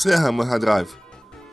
Sega Mega Drive.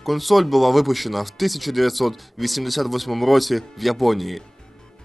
Консоль була випущена в 1988 році в Японії.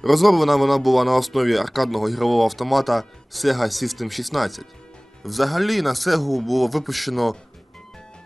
Розроблена вона була на основі аркадного ігрового автомата Sega System 16. Взагалі на Sega було випущено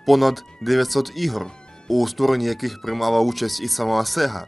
понад 900 ігор, у створенні яких приймала участь і сама Sega,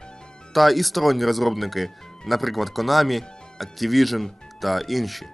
та і сторонні розробники, наприклад, Konami, Activision та інші.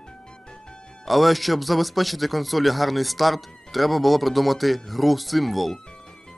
Але щоб забезпечити консолі гарний старт, треба було придумати гру символ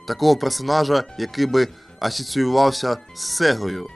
такого персонажа, який би асоціювався з Сегою.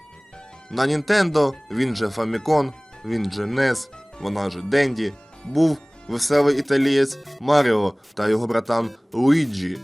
На Nintendo, він же Famicom, він же NES, вона же Денді, був веселий італієць Маріо та його братан Луїджі.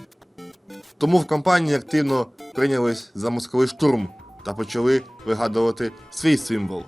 Тому в компанії активно прийнялись за мозковий штурм та почали вигадувати свій символ.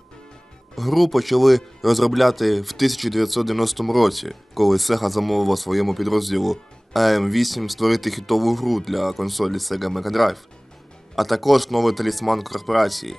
Гру почали розробляти в 1990 році, коли Sega замовила своєму підрозділу AM8 створити хітову гру для консолі Sega Mega Drive, а також новий талісман корпорації.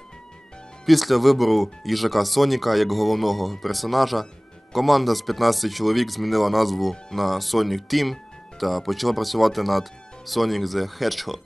Після вибору їжака Соніка як головного персонажа, команда з 15 чоловік змінила назву на Sonic Team та почала працювати над Sonic the Hedgehog.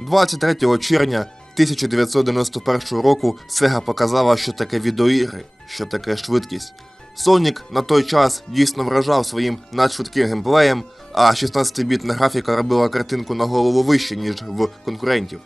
23 червня 1991 року Sega показала, що таке відеоігри, що таке швидкість. Sonic на той час дійсно вражав своїм надшвидким геймплеєм, а 16-бітна графіка робила картинку на голову вище, ніж в конкурентів.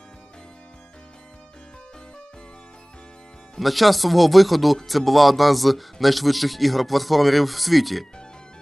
На час свого виходу це була одна з найшвидших ігор платформерів в світі.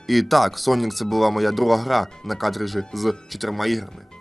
І так, Sonic це була моя друга гра на картриджі з чотирма іграми.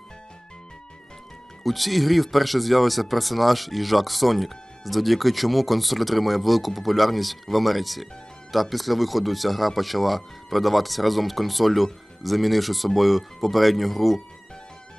У цій грі вперше з'явився персонаж їжак Сонік, завдяки чому консоль отримує велику популярність в Америці. Та після виходу ця гра почала продаватися разом з консоллю, замінивши собою попередню гру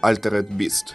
Altered Beast.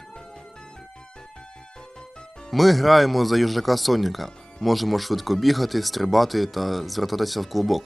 Ми граємо за їжака Соніка, можемо швидко бігати, стрибати та звертатися в клубок.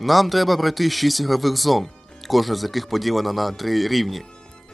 Нам треба пройти 6 ігрових зон, кожна з яких поділена на 3 рівні,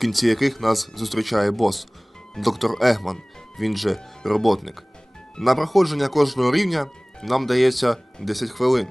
кінці яких нас зустрічає бос доктор Егман, він же роботник. На проходження кожного рівня нам дається 10 хвилин.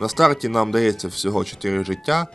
На старті нам дається всього 4 життя,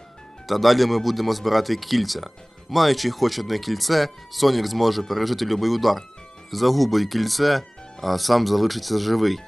та далі ми будемо збирати кільця. Маючи хоч одне кільце, Сонік зможе пережити любий удар. Загубить кільце, а сам залишиться живий.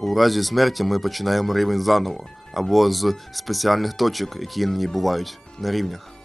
У разі смерті ми починаємо рівень заново, або з спеціальних точок, які нині бувають на рівнях.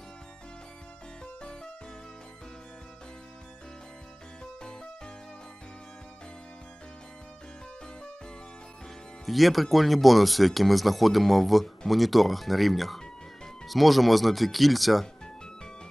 Є прикольні бонуси, які ми знаходимо в моніторах на рівнях. Зможемо знайти кільця,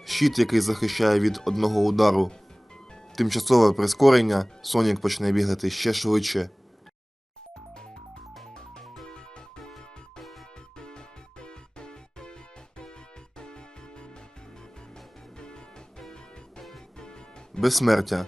щит, який захищає від одного удару, тимчасове прискорення, Сонік почне бігати ще швидше. Безсмертя.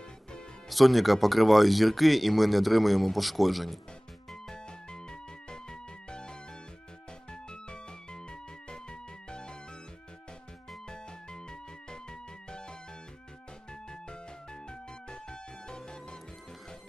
Соніка покривають зірки, і ми не отримуємо пошкоджень.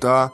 Та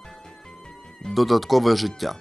додаткове життя.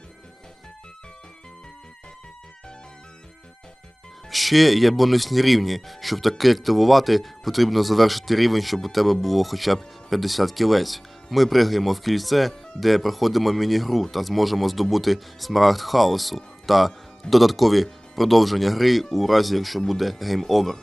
Ще є бонусні рівні. Щоб таки активувати, потрібно завершити рівень, щоб у тебе було хоча б 50 кілець. Ми пригаємо в кільце, де проходимо міні-гру та зможемо здобути смарагд хаосу та додаткові продовження гри у разі, якщо буде гейм-овер.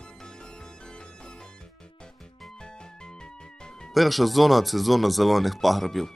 Перша зона це зона зелених пагорбів.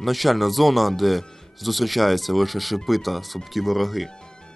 Начальна зона, де зустрічаються лише шипи та слабкі вороги.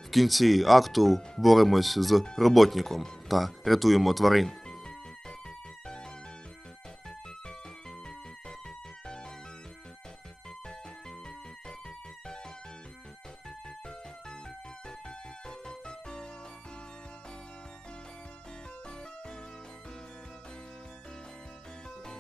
В кінці акту боремось з роботником та рятуємо тварин.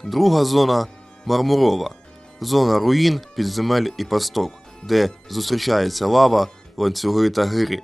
Друга зона мармурова. Зона руїн, підземель і пасток, де зустрічається лава, ланцюги та гирі.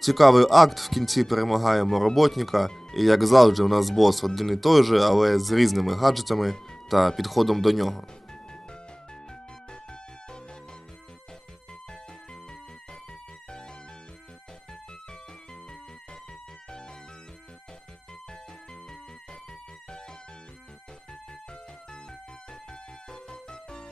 Цікавий акт в кінці перемагаємо роботника, і як завжди, у нас бос один і той же, але з різними гаджетами та підходом до нього.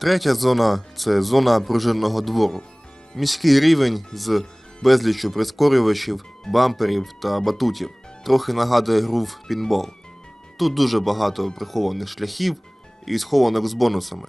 Третя зона це зона пружинного двору. Міський рівень з безліччю прискорювачів, бамперів та батутів. Трохи нагадує гру в пінбол. Тут дуже багато прихованих шляхів і схованок з бонусами.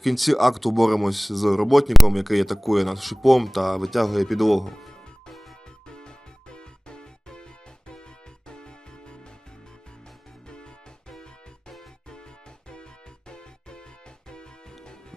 В кінці акту боремось з роботником, який атакує нас шипом та витягує підлогу.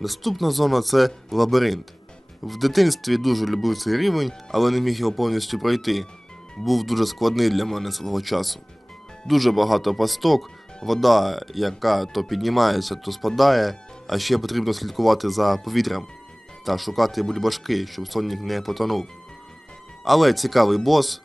Наступна зона це лабіринт. В дитинстві дуже любив цей рівень, але не міг його повністю пройти. Був дуже складний для мене свого часу. Дуже багато пасток, вода, яка то піднімається, то спадає, а ще потрібно слідкувати за повітрям та шукати бульбашки, щоб сонник не потонув. Але цікавий бос,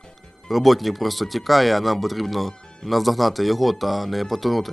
роботник просто тікає, а нам потрібно наздогнати його та не потонути.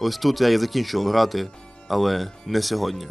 Ось тут я і закінчував грати, але не сьогодні.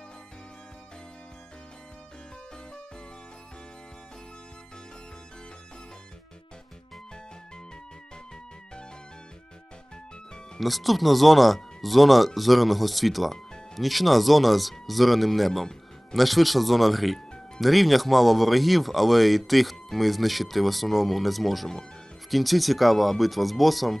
Наступна зона зона зоряного світла. Нічна зона з зоряним небом. Найшвидша зона в грі. На рівнях мало ворогів, але і тих ми знищити в основному не зможемо. В кінці цікава битва з босом,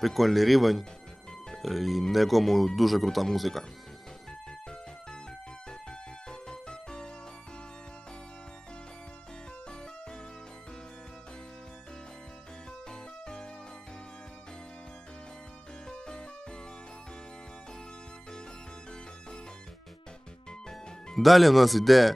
прикольний рівень, е, на якому дуже крута музика. Далі в нас йде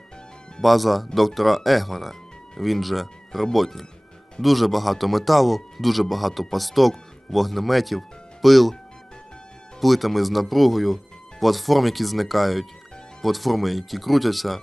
база доктора Егмана, він же роботник. Дуже багато металу, дуже багато пасток, вогнеметів, пил, плитами з напругою, платформ, які зникають, платформи, які крутяться.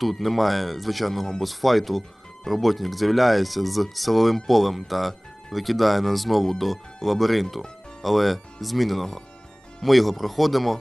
Тут немає звичайного босфайту. Роботник з'являється з силовим полем та викидає нас знову до лабіринту, але зміненого. Ми його проходимо,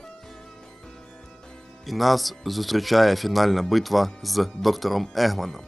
і нас зустрічає фінальна битва з доктором Егманом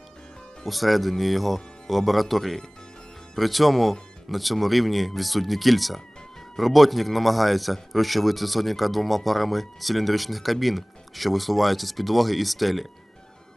усередині його лабораторії. При цьому на цьому рівні відсутні кільця. Роботник намагається розчавити Соніка двома парами циліндричних кабін, що висуваються з підлоги і стелі.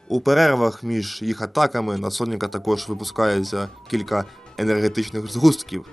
У перервах між їх атаками на Соніка також випускається кілька енергетичних згустків.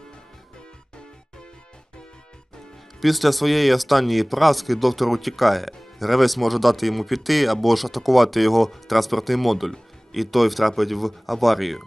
Після своєї останньої поразки доктор утікає. Гравець може дати йому піти або ж атакувати його транспортний модуль, і той втрапить в аварію.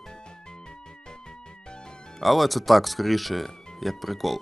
Але це так скоріше, як прикол.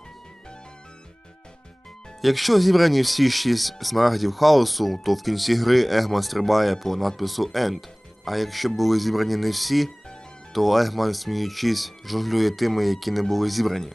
Якщо зібрані всі шість смарагдів хаосу, то в кінці гри Егман стрибає по надпису End. А якщо були зібрані не всі, то Егман, сміючись, жонглює тими, які не були зібрані.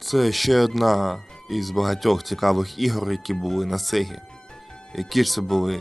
Це ще одна із багатьох цікавих ігор, які були на Сегі. Які ж це були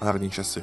гарні часи.